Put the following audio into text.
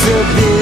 to be